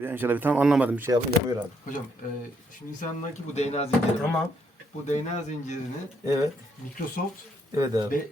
İnşallah bir tam anlamadım bir şey yapınca buyur abi. Hocam e, şimdi insandaki bu DNA zinciri. Tamam. Bu DNA zincirini Evet. Microsoft Evet abi. ve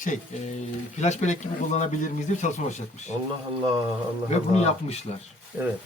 şey e, flash bellek gibi kullanabilir miyiz diye bir çalışma başlatmış. Allah Allah Allah Ve Allah. bunu yapmışlar. Evet.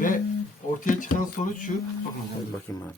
Ve ortaya çıkan sonuç şu. Bakın hocam. Hadi bakayım abi.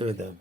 Evet abi.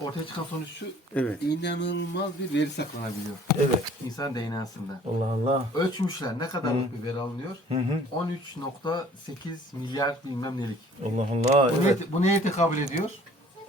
Ortaya çıkan sonuç şu. Evet. İnanılmaz bir veri saklanabiliyor. Evet. İnsan DNA'sında. Allah Allah. Ölçmüşler ne kadarlık bir veri alınıyor? Hı hı. 13.8 milyar bilmem nelik. Allah Allah. Bu, Evet. ne, bu neye tekabül ediyor?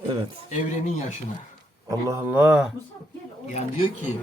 Evet. Evrenin yaşına. Allah Allah. Yani diyor ki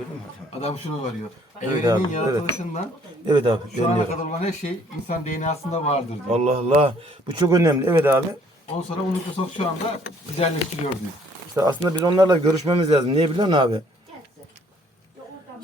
adam şunu varıyor. Evet Evrenin abi, yaratılışından Evet abi. şu ana kadar olan her şey insan DNA'sında vardır diyor. Allah Allah. Bu çok önemli. Evet abi. Ondan sonra bu Microsoft şu anda güzelleştiriyor diyor. İşte aslında biz onlarla görüşmemiz lazım. Niye biliyor musun abi?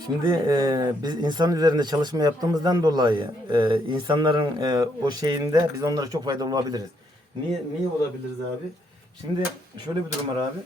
Şimdi e, biz insan üzerinde çalışma yaptığımızdan dolayı e, insanların e, o şeyinde biz onlara çok faydalı olabiliriz. Niye niye olabiliriz abi? Şimdi şöyle bir durum var abi.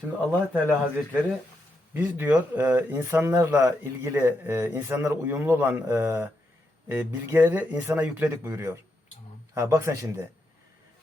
Şimdi Allah Teala Hazretleri biz diyor e, insanlarla ilgili e, insanlara uyumlu olan e, e, bilgileri insana yükledik buyuruyor. Ha bak sen şimdi.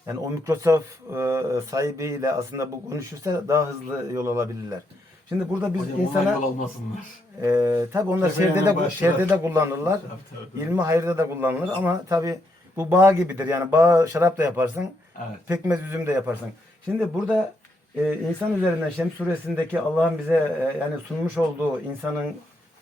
Yani o Microsoft e, sahibiyle aslında bu konuşursa daha hızlı yol alabilirler. Şimdi burada biz Hocam insana yol almasınlar. e, tabi onlar Tepeye şerde de, başlar. şerde de kullanırlar. Tabii, tabii. İlmi hayırda da kullanılır ama tabi bu bağ gibidir. Yani bağ şarap da yaparsın. Evet. Pekmez üzüm de yaparsın. Şimdi burada e, insan üzerinden Şems suresindeki Allah'ın bize e, yani sunmuş olduğu insanın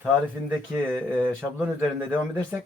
tarifindeki e, şablon üzerinde devam edersek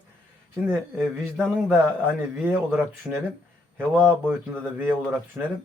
şimdi e, vicdanın da hani viye olarak düşünelim. Heva boyutunda da viye olarak düşünelim.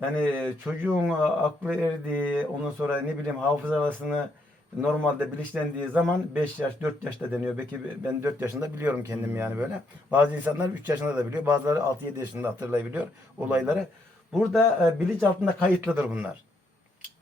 Yani çocuğun aklı erdiği, ondan sonra ne bileyim hafızalasını normalde bilinçlendiği zaman 5 yaş, 4 yaşta deniyor. Belki ben 4 yaşında biliyorum kendim yani böyle. Bazı insanlar 3 yaşında da biliyor. Bazıları 6-7 yaşında hatırlayabiliyor olayları. Burada e, bilinç altında kayıtlıdır bunlar.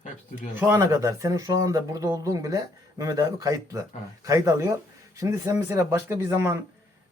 Hepsi. Şu ana kadar senin şu anda burada olduğun bile Mehmet abi kayıtlı. Evet. Kayıt alıyor. Şimdi sen mesela başka bir zaman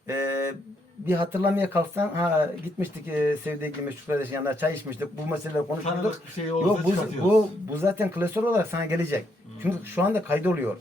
e, bir hatırlamaya kalksan ha gitmiştik e, sevdiği meşhur kardeşin yanına çay içmiştik. Bu meseleleri konuşmuştuk. Tanıdık bir şey Yok, bu, çıkartıyoruz. bu, bu zaten klasör olarak sana gelecek. Çünkü şu anda kaydoluyor.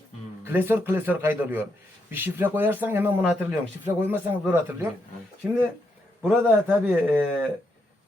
Klasör klasör kaydoluyor. Bir şifre koyarsan hemen bunu hatırlıyorsun. Şifre koymazsan zor hatırlıyor. Şimdi burada tabii e,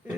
e,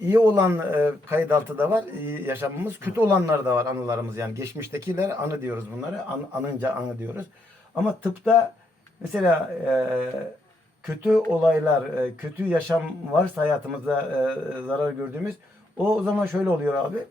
iyi olan e, kayıt altı da var, iyi yaşamımız. Kötü olanlar da var anılarımız yani. Geçmiştekiler anı diyoruz bunları. An, anınca anı diyoruz. Ama tıpta mesela e, kötü olaylar, e, kötü yaşam varsa hayatımızda e, zarar gördüğümüz o, zaman şöyle oluyor abi.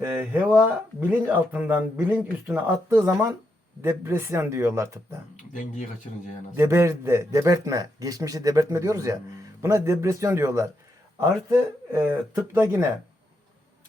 E, heva bilinç altından bilinç üstüne attığı zaman depresyon diyorlar tıpta. Dengeyi kaçırınca yani. Deberde, debertme. Geçmişi debertme diyoruz ya. Buna depresyon diyorlar. Artı e, tıpta yine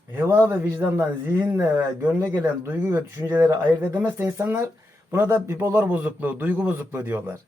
heva ve vicdandan zihinle ve gönle gelen duygu ve düşünceleri ayırt edemezse insanlar buna da bipolar bozukluğu, duygu bozukluğu diyorlar.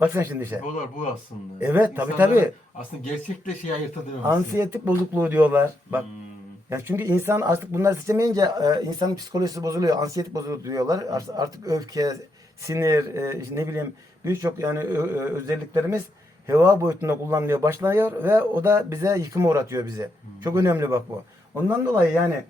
Hmm. Bak sen şimdi işe. Dolar bu aslında. Evet, İnsanların tabii. Aslında gerçekle şeyi ayırt edemezsin. Anksiyetik bozukluğu diyorlar. Bak Hmm. Yani çünkü insan artık bunları seçemeyince e, insanın psikolojisi bozuluyor. Anksiyetik bozuluyor diyorlar. Art- Artık öfke, sinir, e, işte ne bileyim birçok yani ö- ö- özelliklerimiz heva boyutunda kullanılıyor başlıyor ve o da bize yıkıma uğratıyor bize. Çok önemli bak bu. Ondan dolayı yani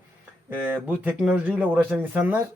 e, bu teknolojiyle uğraşan insanlar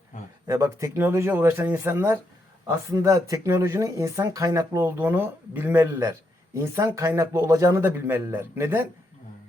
e, bak teknolojiye uğraşan insanlar aslında teknolojinin insan kaynaklı olduğunu bilmeliler. İnsan kaynaklı olacağını da bilmeliler. Neden?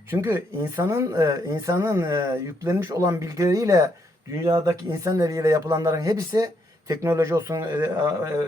Çünkü insanın e, insanın e, yüklenmiş olan bilgileriyle dünyadaki insanlarıyla yapılanların hepsi teknoloji olsun, e,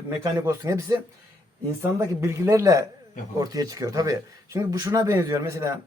mekanik olsun hepsi insandaki bilgilerle ortaya çıkıyor. Tabii. Çünkü bu şuna benziyor. Mesela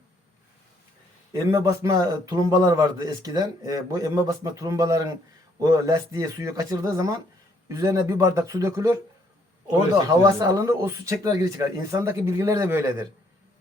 emme basma tulumbalar vardı eskiden. Bu emme basma tulumbaların o lastiği suyu kaçırdığı zaman üzerine bir bardak su dökülür. Orada çekilir havası alınır, o su tekrar geri çıkar. İnsandaki bilgiler de böyledir.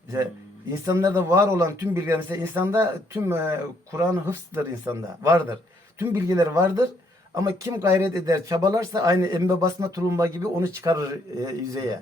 İşte insanlarda var olan tüm bilgiler mesela insanda tüm e, Kur'an hıfzdır insanda vardır. Tüm bilgiler vardır ama kim gayret eder çabalarsa aynı embe basma tulumba gibi onu çıkarır e, yüzeye.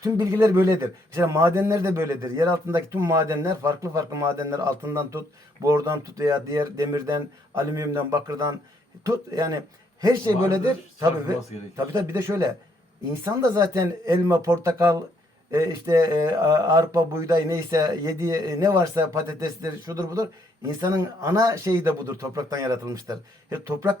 Tüm bilgiler böyledir. Mesela madenler de böyledir. Yer altındaki tüm madenler farklı farklı madenler altından tut, bordan tut veya diğer demirden, alüminyumdan, bakırdan tut. Yani her şey Vardır, böyledir. Tabii, ve- tabii tabii bir de şöyle. İnsan da zaten elma, portakal, e, işte e, arpa, buğday neyse yediği e, ne varsa patatestir, şudur budur. İnsanın ana şeyi de budur. Topraktan yaratılmıştır. Hep toprak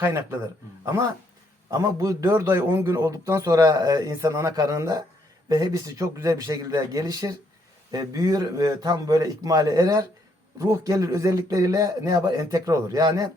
kaynaklıdır. Ama ama bu 4 ay 10 gün olduktan sonra e, insan ana karnında ve hepsi çok güzel bir şekilde gelişir. E, büyür, e, tam böyle ikmale erer. Ruh gelir özellikleriyle ne yapar? Entegre olur. Yani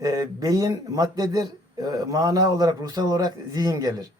e, beyin maddedir, e, mana olarak, ruhsal olarak zihin gelir.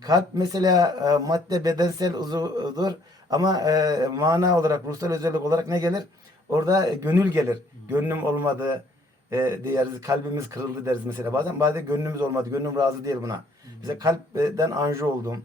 Kalp mesela e, madde bedensel uzuvdur ama e, mana olarak, ruhsal özellik olarak ne gelir? Orada e, gönül gelir. Gönlüm olmadı e, deriz, kalbimiz kırıldı deriz mesela bazen. Bazen gönlümüz olmadı, gönlüm razı değil buna. Mesela kalpten anju oldum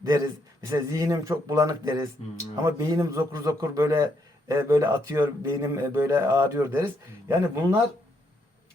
deriz. Mesela zihnim çok bulanık deriz. Ama beynim zokur zokur böyle e, böyle atıyor, beynim e, böyle ağrıyor deriz. Yani bunlar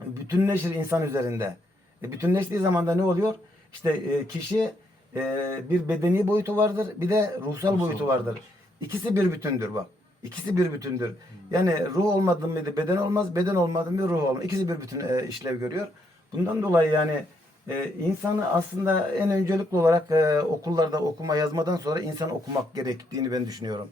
bütünleşir insan üzerinde. E, bütünleştiği zaman da ne oluyor? İşte e, kişi e, bir bedeni boyutu vardır, bir de ruhsal boyutu vardır. İkisi bir bütündür bak. İkisi bir bütündür. Yani ruh olmadı mıydı beden olmaz, beden olmadı mı ruh olmaz. İkisi bir bütün e, işlev görüyor. Bundan dolayı yani e, insanı aslında en öncelikli olarak e, okullarda okuma yazmadan sonra insan okumak gerektiğini ben düşünüyorum.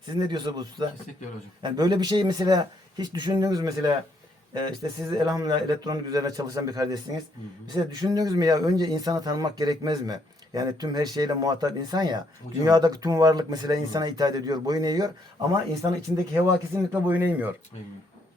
Siz ne diyorsunuz bu hususta? Kesinlikle hocam. Yani böyle bir şey mesela hiç düşündünüz mesela e, işte siz elhamdülillah elektronik üzerine çalışan bir kardeşsiniz. Mesela düşündünüz mü ya önce insanı tanımak gerekmez mi? Yani tüm her şeyle muhatap insan ya. Hocam. Dünyadaki tüm varlık mesela insana itaat ediyor, boyun eğiyor. Ama insanın içindeki heva kesinlikle boyun eğmiyor. Eyvallah.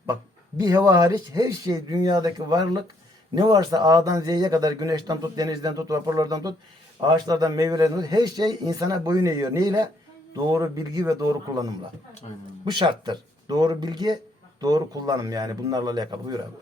Bak bir heva hariç her şey dünyadaki varlık ne varsa A'dan Z'ye kadar güneşten tut, denizden tut, vapurlardan tut, ağaçlardan, meyvelerden tut her şey insana boyun eğiyor. Neyle? Doğru bilgi ve doğru kullanımla. Aynen. Bu şarttır. Doğru bilgi, doğru kullanım yani bunlarla alakalı. Buyur abi.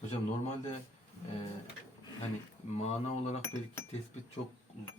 Hocam normalde e, hani mana olarak belki tespit çok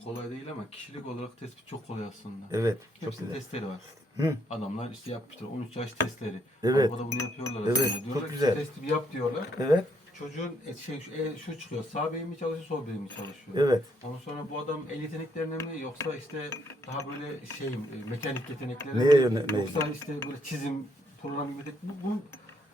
kolay değil ama kişilik olarak tespit çok kolay aslında. Evet. Çok Hepsinin güzel. testleri var. Hı. Adamlar işte yapmışlar 13 yaş testleri. Evet. Avrupa'da bunu yapıyorlar Evet, aslında. çok Diyorlar ki, güzel. Testi bir yap diyorlar. Evet. Çocuğun e, şey şu, e, şu çıkıyor. Sağ beyin mi çalışıyor, sol beyin mi çalışıyor? Evet. Ondan sonra bu adam el yeteneklerine mi yoksa işte daha böyle şey e, mekanik yeteneklerine Neye mi? yönelmeyi? Yoksa işte böyle çizim, program gibi. Bu, bu,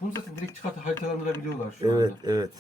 bunu zaten direkt çıkartıp haritalandırabiliyorlar şu Evet. anda. Evet.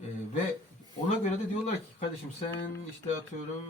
E, ve ona göre de diyorlar ki kardeşim sen işte atıyorum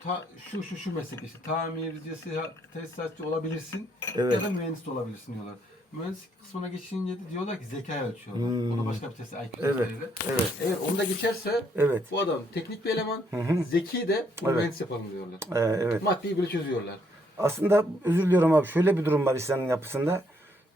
ta, şu şu şu meslek işte tamircisi, tesisatçı olabilirsin Evet. ya da mühendis olabilirsin diyorlar. Mühendislik kısmına geçince de diyorlar ki zeka ölçüyorlar. Hmm. Ona başka bir test IQ Evet. Evet. Eğer onu da geçerse Evet. bu adam teknik bir eleman, zeki de Evet. mühendis yapalım diyorlar. Ee, evet. Maddeyi böyle çözüyorlar. Aslında özür diliyorum abi. Şöyle bir durum var insanın yapısında.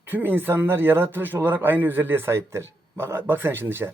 Tüm insanlar yaratılış olarak aynı özelliğe sahiptir. Bak, bak sen şimdi şey.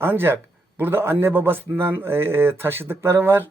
Ancak burada anne babasından e, e, taşıdıkları var.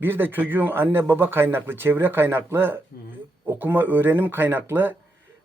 Bir de çocuğun anne baba kaynaklı, çevre kaynaklı, okuma öğrenim kaynaklı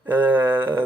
e,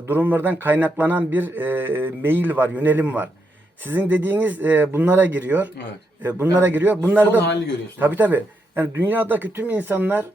durumlardan kaynaklanan bir e, meyil var, yönelim var. Sizin dediğiniz e, bunlara giriyor. Evet. E, bunlara Yani giriyor. Bunlar da. Tabii tabii. Yani dünyadaki tüm insanlar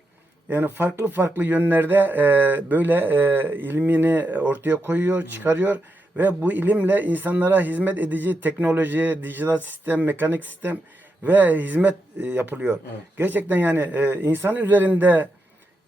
yani farklı farklı yönlerde e, böyle e, ilmini ortaya koyuyor, çıkarıyor ve bu ilimle insanlara hizmet edici teknoloji, dijital sistem, mekanik sistem ve hizmet e, yapılıyor. Evet. Gerçekten yani e, insan üzerinde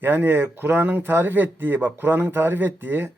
yani Kur'an'ın tarif ettiği bak Kur'an'ın tarif ettiği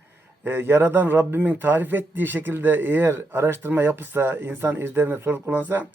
e, yaradan Rabbimin tarif ettiği şekilde eğer araştırma yapılsa, insan izlerine soru kullansa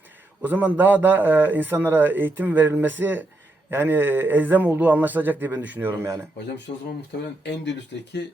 o zaman daha da e, insanlara eğitim verilmesi yani e, elzem olduğu anlaşılacak diye ben düşünüyorum yani. Hocam işte o zaman muhtemelen Endülüs'teki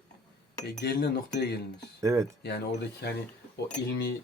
e, gelinen noktaya gelinir. Evet. Yani oradaki hani o ilmi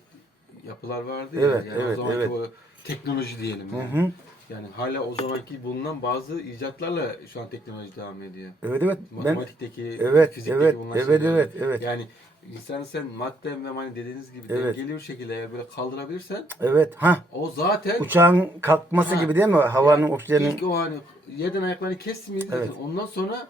yapılar vardı Evet, ya. Yani evet, o zamanki evet. o teknoloji diyelim. Hı Yani. hı. Yani hala o zamanki bulunan bazı icatlarla şu an teknoloji devam ediyor. Evet evet. Ben Matematikteki, Evet, fizikteki evet, bulunan evet, şeyler. evet, evet. Yani insan sen madde ve hani dediğiniz gibi Evet. dengeli bir şekilde eğer böyle kaldırabilirsen evet. Ha. o zaten Uçağın kalkması Ha. gibi değil mi? Havanın, yani oksijenin. ilk o hani yerden ayaklarını zaten. Evet. Ondan sonra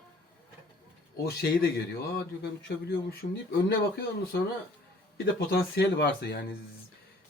o şeyi de görüyor. Aa diyor ben uçabiliyormuşum deyip önüne bakıyor ondan sonra bir de potansiyel varsa yani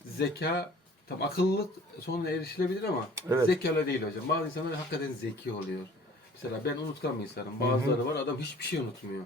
zeka tam akıllılık sonuna erişilebilir ama Evet. zeka öyle değil hocam. Bazı insanlar hakikaten zeki oluyor. Mesela ben unutkan bir insanım. Bazıları var adam hiçbir şey unutmuyor.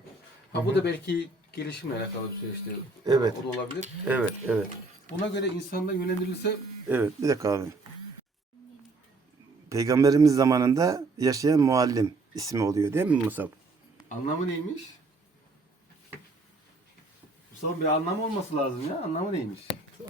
Ha bu da belki gelişimle alakalı bir süreçte. Evet. O da olabilir. Evet, evet. Buna göre insanlar yönlendirilse Evet, bir dakika abi. Peygamberimiz zamanında yaşayan muallim ismi oluyor değil mi Musab? Anlamı neymiş? Son bir anlamı olması lazım ya. Anlamı neymiş?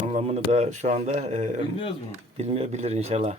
Anlamını da şu anda e, Bilmiyoruz mu? bilmiyor bilir inşallah.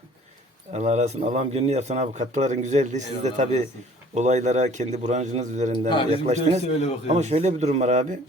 Allah razı olsun. Allah'ım gönlü yapsın abi. Katkıların güzeldi. Siz de Eyvallah, tabii razı olsun. olaylara kendi branşınız üzerinden Ha, bizim yaklaştınız. öyle. Ama şöyle bir durum var abi.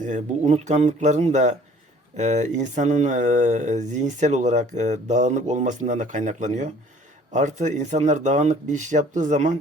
Ee, bu unutkanlıkların da e, insanın e, zihinsel olarak e, dağınık olmasından da kaynaklanıyor. Artı insanlar dağınık bir iş yaptığı zaman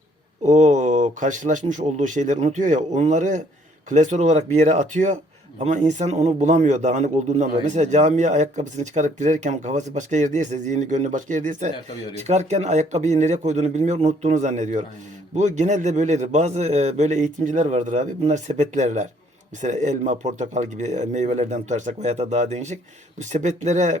o karşılaşmış olduğu şeyleri unutuyor ya onları klasör olarak bir yere atıyor ama insan onu bulamıyor dağınık olduğundan dolayı. Aynen. Mesela camiye ayakkabısını çıkarıp girerken kafası başka yerdeyse, zihni gönlü başka yerdeyse çıkarken ayakkabıyı nereye koyduğunu bilmiyor, unuttuğunu zannediyor. Aynen. Bu genelde böyledir. Bazı e, böyle eğitimciler vardır abi. Bunlar sepetlerler. Mesela elma, portakal gibi e, meyvelerden tutarsak hayata daha değişik. Bu sepetlere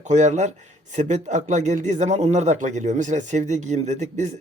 koyarlar. Sepet akla geldiği zaman onlar da akla geliyor. Mesela sevdiği giyim dedik biz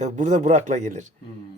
e, burada bura akla gelir.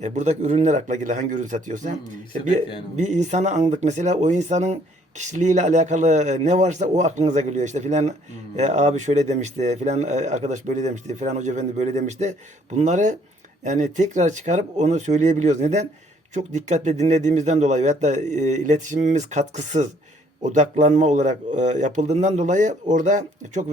E, buradaki ürünler akla gelir. Hangi ürün satıyorsa. Hmm, sepet bir, yani bir insanı andık mesela o insanın kişiliğiyle alakalı e, ne varsa o aklınıza geliyor. İşte filan Hmm. e, abi şöyle demişti, filan e, arkadaş böyle demişti, filan hoca efendi böyle demişti. Bunları yani tekrar çıkarıp onu söyleyebiliyoruz. Neden? Çok dikkatle dinlediğimizden dolayı veyahut da e, iletişimimiz katkısız odaklanma olarak e, yapıldığından dolayı orada çok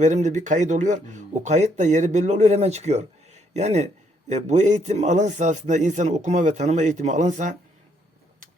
verimli bir kayıt oluyor. O kayıt da yeri belli oluyor hemen çıkıyor. Yani e, bu eğitim alınsa aslında insan okuma ve tanıma eğitimi alınsa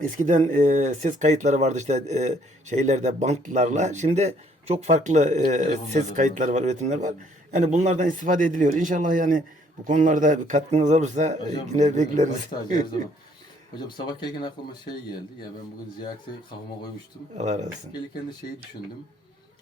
Eskiden e, ses kayıtları vardı işte e, şeylerde bantlarla. Şimdi çok farklı e, ses kayıtları var, üretimler var. Yani bunlardan istifade ediliyor. İnşallah yani bu konularda bir katkınız olursa e, Hocam, yine bekleriz. Hocam sabah gelirken aklıma şey geldi. Ya ben bugün ziyareti kafama koymuştum. Allah razı olsun. Gelirken de şeyi düşündüm.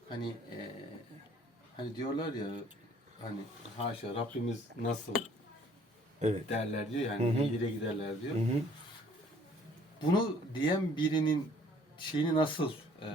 Hani eee, hani diyorlar ya hani haşa Rabbimiz nasıl Evet. derler diyor yani Hı hı. iyiliğe giderler diyor. Hı hı. Bunu diyen birinin şeyini nasıl eee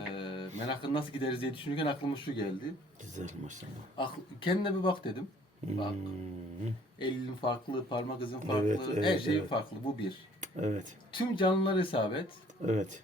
merakını nasıl gideriz diye düşünürken aklıma şu geldi. Güzel maşallah. Akl- kendine bir bak dedim. Bak Hmm, elin farklı, parmak izin farklı, Evet, her evet, şey evet. farklı. Bu bir. Evet. Tüm canlıları hesap et. Evet.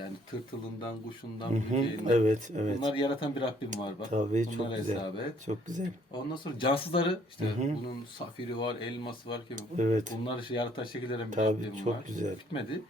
Yani tırtılından, kuşundan, Hı hı. böceğinden. Evet, evet. Bunları yaratan bir Rabbim var bak. Tabii çok güzel. hesap et. Çok güzel. Ondan sonra cansızları işte Hı hı. bunun safiri var, elması var gibi. Evet. Bunları şey yaratan şekillerin bir Tabii, Rabbim çok var. güzel. Bitmedi.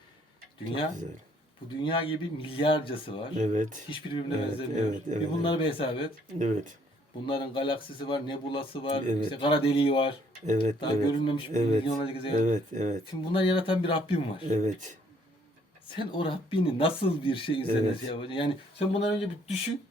Dünya, Çok güzel. bu dünya gibi milyarcası var. Evet. Hiçbiri birbirine Evet, benzemiyor. evet, evet, bir bunları bir hesap et. Evet. Bunların galaksisi var, nebulası var, Evet. işte kara deliği var. Evet. Daha evet. görünmemiş bir evet. milyonlarca gezegen. Evet. Evet. Şimdi bunları yaratan bir Rabbim var. Evet. Sen o Rabbini nasıl bir şey üzerine Evet. şey yapacaksın? Yani sen bundan önce bir düşün.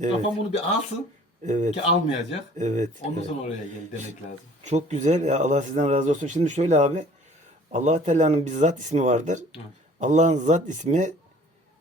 Evet. Kafan bunu bir alsın Evet. ki almayacak. Evet. Ondan evet. sonra oraya gel demek lazım. Çok güzel. Ya Allah sizden razı olsun. Şimdi şöyle abi. Allah Teala'nın bir zat ismi vardır. Allah'ın zat ismi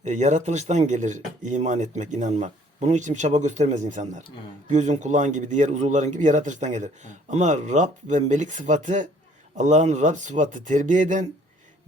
e, yaratılıştan gelir iman etmek, inanmak. Bunun için çaba göstermez insanlar. Evet. Gözün, kulağın gibi, diğer uzuvların gibi yaratılıştan gelir. Ama Rab ve Melik sıfatı Allah'ın Rab sıfatı terbiye eden,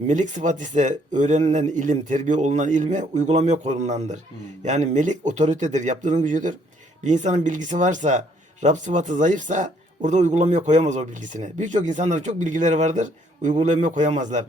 Melik sıfatı ise öğrenilen ilim, terbiye olunan ilmi uygulamaya konulandır. Yani Melik otoritedir, yaptığının gücüdür. Bir insanın bilgisi varsa, Rab sıfatı zayıfsa orada uygulamaya koyamaz o bilgisini. Birçok insanların çok bilgileri vardır, uygulamaya koyamazlar.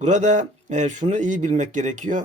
Burada e, şunu iyi bilmek gerekiyor.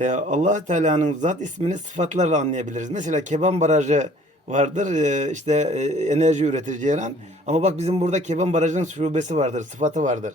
E, allah Teala'nın zat ismini sıfatlarla anlayabiliriz. Mesela Keban Barajı vardır. e, işte e, enerji üretici Ceylan. Ama bak bizim burada Keban Barajı'nın şubesi vardır, sıfatı vardır.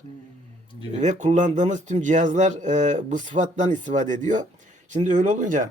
Gibi. Ve kullandığımız tüm cihazlar e, bu sıfattan istifade ediyor. Şimdi öyle olunca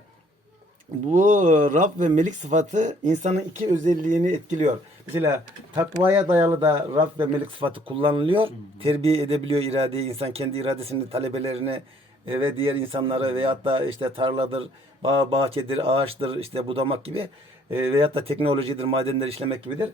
bu Rab ve Melik sıfatı insanın iki özelliğini etkiliyor. Mesela takvaya dayalı da Rab ve Melik sıfatı kullanılıyor. Terbiye edebiliyor iradeyi. insan kendi iradesini, talebelerini e, ve diğer insanları veyahut da işte tarladır, bağ, bahçedir, ağaçtır, işte budamak gibi e, veyahut da teknolojidir, madenleri işlemek gibidir.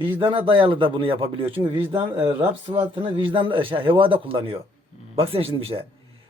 Vicdana dayalı da bunu yapabiliyor. Çünkü vicdan, e, Rab sıfatını vicdan, e, şey, hevada kullanıyor. Bak sen şimdi bir şey.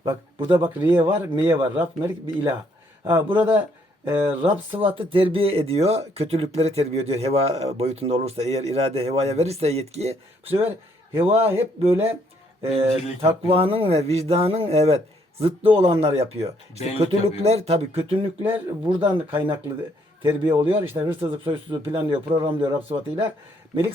Bak burada bak riye var, miye var. Rab, melik bir ilah. Ha, burada e, Rab sıfatı terbiye ediyor. Kötülükleri terbiye ediyor. Heva boyutunda olursa eğer irade hevaya verirse yetkiyi bu sefer heva hep böyle e, Bencillik takvanın ve vicdanın evet zıttı olanlar yapıyor. İşte Benlik kötülükler yapıyor. tabii kötülükler buradan kaynaklı terbiye oluyor. İşte hırsızlık, soysuzluğu planlıyor, programlıyor Rab sıfatıyla. Melik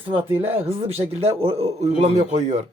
sıfatıyla hızlı bir şekilde uygulamaya Uygular. koyuyor.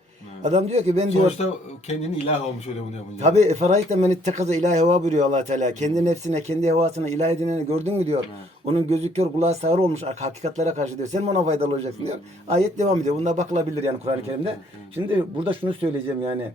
Adam diyor ki ben diyor Sonuçta kendini ilah olmuş öyle bunu yapınca. Tabi Eferayte men ittekaza ilahe heva buyuruyor allah Teala. Kendi nefsine, kendi hevasına ilah edineni gördün mü diyor. Onun gözü kör, kulağı sağır olmuş hakikatlere karşı diyor. Sen mi ona faydalı olacaksın diyor. Ayet devam ediyor. Bunda bakılabilir yani Kur'an-ı Kerim'de. Şimdi burada şunu söyleyeceğim yani.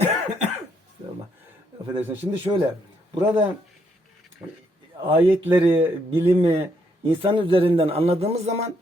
Affedersin. Şimdi şöyle. Burada ayetleri, bilimi insan üzerinden anladığımız zaman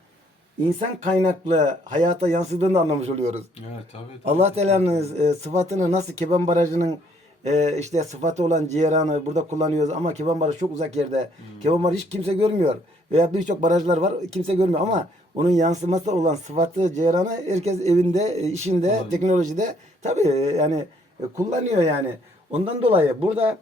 insan kaynaklı hayata yansıdığını da anlamış oluyoruz. Evet tabii. tabii. Allah Teala'nın e, sıfatını nasıl Keban Barajı'nın e, işte sıfatı olan ciğeranı burada kullanıyoruz ama Keban Barajı çok uzak yerde. Keban Barajı hiç kimse görmüyor. Veya birçok barajlar var kimse görmüyor ama onun yansıması olan sıfatı ciğeranı herkes evinde, e, işinde, Kullanıyor. teknolojide tabii e, yani e, kullanıyor yani. Ondan dolayı burada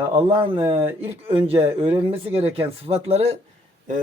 Allah'ın e, ilk önce öğrenilmesi gereken sıfatları e,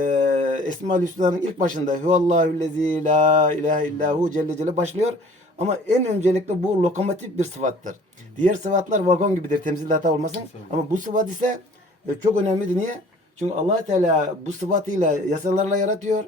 Esma-ül Hüsna'nın ilk başında Huvallahüllezî la ilahe illahu celle celle başlıyor. Ama en öncelikle bu lokomotif bir sıfattır. Diğer sıfatlar vagon gibidir temsilde hata olmasın. Ama bu sıfat ise e, çok önemlidir. Niye? Çünkü allah Teala bu sıfatıyla yasalarla yaratıyor.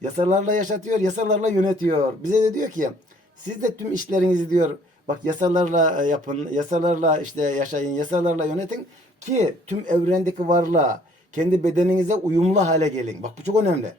Yasalarla yaşatıyor, yasalarla yönetiyor. Bize de diyor ki siz de tüm işlerinizi diyor bak yasalarla yapın, yasalarla işte yaşayın, yasalarla yönetin ki tüm evrendeki varlığa, kendi bedeninize uyumlu hale gelin. Bak bu çok önemli.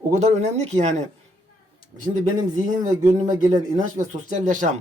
O kadar önemli ki yani Şimdi benim zihin ve gönlüme gelen inanç ve sosyal yaşam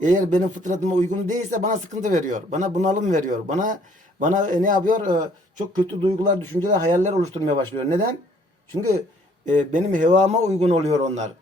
eğer benim fıtratıma uygun değilse bana sıkıntı veriyor. Bana bunalım veriyor. Bana bana e, ne yapıyor? E, çok kötü duygular, düşünceler, hayaller oluşturmaya başlıyor. Neden? Çünkü e, benim hevama uygun oluyor onlar.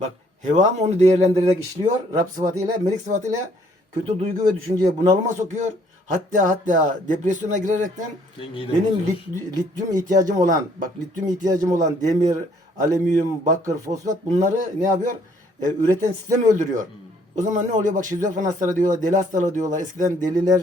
Bak hevam onu değerlendirerek işliyor. Rab sıfatıyla, melik sıfatıyla kötü duygu ve düşünceye bunalıma sokuyor. Hatta hatta depresyona girerekten Dengeyi de benim lit- lityum ihtiyacım olan, bak lityum ihtiyacım olan demir, alüminyum, bakır, fosfat bunları ne yapıyor? E, üreten sistemi öldürüyor. O zaman ne oluyor? Bak şizofren hastaları diyorlar, deli hastaları diyorlar. Eskiden deliler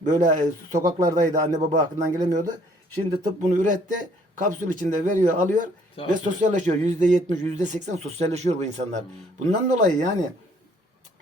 böyle e, sokaklardaydı, anne baba aklından gelemiyordu. Şimdi tıp bunu üretti, kapsül içinde veriyor, alıyor Sağ ve sosyalleşiyor. Yüzde yetmiş, yüzde seksen sosyalleşiyor bu insanlar. Bundan dolayı yani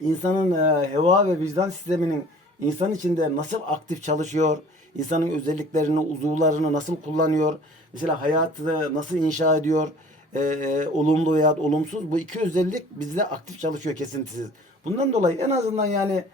insanın e, heva ve vicdan sisteminin insan içinde nasıl aktif çalışıyor, insanın özelliklerini, uzuvlarını nasıl kullanıyor, mesela hayatı nasıl inşa ediyor, e, e, olumlu veya olumsuz bu iki özellik bizde aktif çalışıyor kesintisiz. Bundan dolayı en azından yani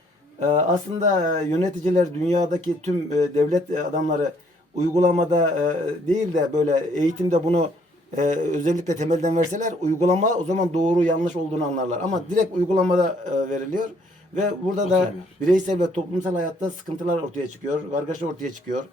e, aslında e, yöneticiler dünyadaki tüm e, devlet adamları uygulamada e, değil de böyle eğitimde bunu e, özellikle temelden verseler uygulama o zaman doğru yanlış olduğunu anlarlar. Ama direkt uygulamada e, veriliyor ve burada da Oturmuyor. bireysel ve toplumsal hayatta sıkıntılar ortaya çıkıyor. Kargaşa ortaya çıkıyor.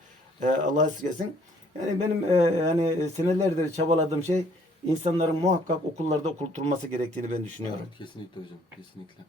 E, Allah esirgesin. Yani benim e, yani senelerdir çabaladığım şey insanların muhakkak okullarda okutulması gerektiğini ben düşünüyorum. Evet, kesinlikle hocam. Kesinlikle.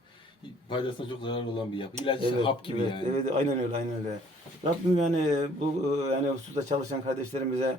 Faydasına çok zararlı olan bir yapı. İlaç Evet, hap gibi evet, yani. Evet, aynen öyle, aynen öyle. Rabbim yani bu e, yani hususta çalışan kardeşlerimize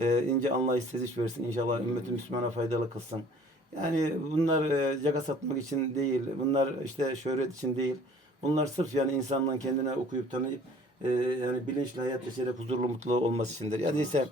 e, ince anlayış, seziş versin. İnşallah ümmeti Müslümana faydalı kılsın. Yani bunlar e, caka satmak için değil, bunlar işte şöhret için değil. Bunlar sırf yani insanlığın kendine okuyup tanıyıp e, yani bilinçli hayat yaşayarak huzurlu mutlu olması içindir. Ya ise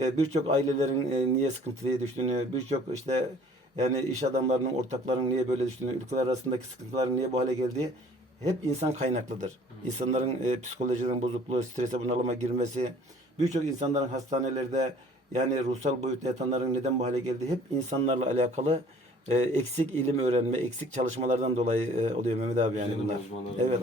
e, birçok ailelerin e, niye sıkıntıya düştüğünü, birçok işte yani iş adamlarının, ortaklarının niye böyle düştüğünü, ülkeler arasındaki sıkıntıların niye bu hale geldiği hep insan kaynaklıdır. İnsanların e, psikolojilerinin bozukluğu, strese bunalıma girmesi, birçok insanların hastanelerde yani ruhsal boyutta yatanların neden bu hale geldiği hep insanlarla alakalı e, eksik ilim öğrenme, eksik çalışmalardan dolayı e, oluyor Mehmet abi yani Düzeni bunlar. bozmaları. Evet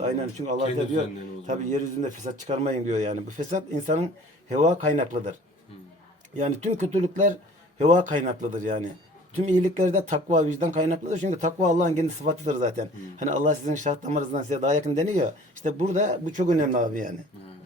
aynen çünkü Allah Kendi da diyor düzenlerini bozmaları. tabi yeryüzünde fesat çıkarmayın diyor yani. Bu fesat insanın heva kaynaklıdır. Yani tüm kötülükler heva kaynaklıdır yani. Tüm iyilikler de takva, vicdan kaynaklıdır. Çünkü takva Allah'ın kendi sıfatıdır zaten. Hani Allah sizin şah damarınızdan size daha yakın deniyor. İşte burada bu çok önemli abi yani. Evet.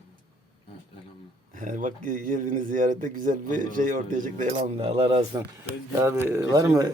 Bak geldiğiniz ziyarette güzel bir Allah şey ortaya çıktı elhamdülillah. Allah razı olsun. Abi var mı?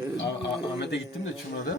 Ahmet'e gittim de Çumra'da.